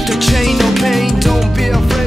break the chain, no pain, don't be afraid.